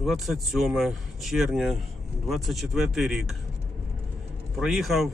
27 червня, 24 рік. Проїхав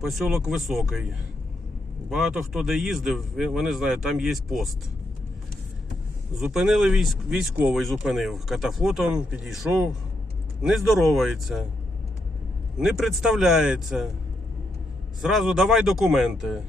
посілок Високий. Багато хто де їздив, вони знають, там є пост. Зупинили військ, військовий, зупинив катафотом, підійшов, не здоровається, не представляється. Зразу давай документи.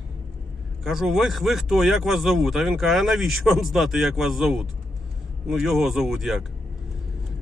Кажу, ви, ви хто, як вас зовут? А він каже, а навіщо вам знати, як вас зовут? Ну, його зовут як.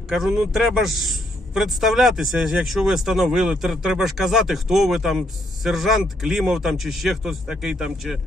Кажу, ну треба ж представлятися, якщо ви встановили, треба ж казати, хто ви там, сержант Клімов там, чи ще хтось такий там. чи...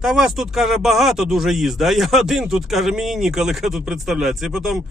Та вас тут каже багато дуже їздить, а я один тут каже, мені ніколи тут представлятися. І потім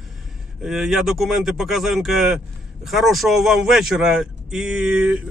е, я документи показав, він каже, хорошого вам вечора і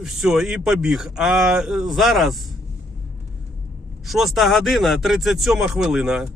все, і побіг. А е, зараз 6 година, 37 хвилина.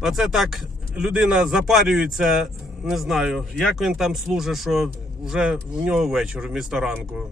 Оце так людина запарюється, не знаю, як він там служить, що вже в нього вечір вмісто ранку.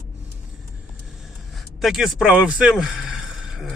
Такі справи. Всім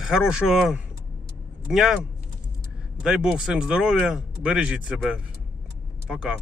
хорошого дня. Дай Бог всім здоров'я. Бережіть себе. Пока.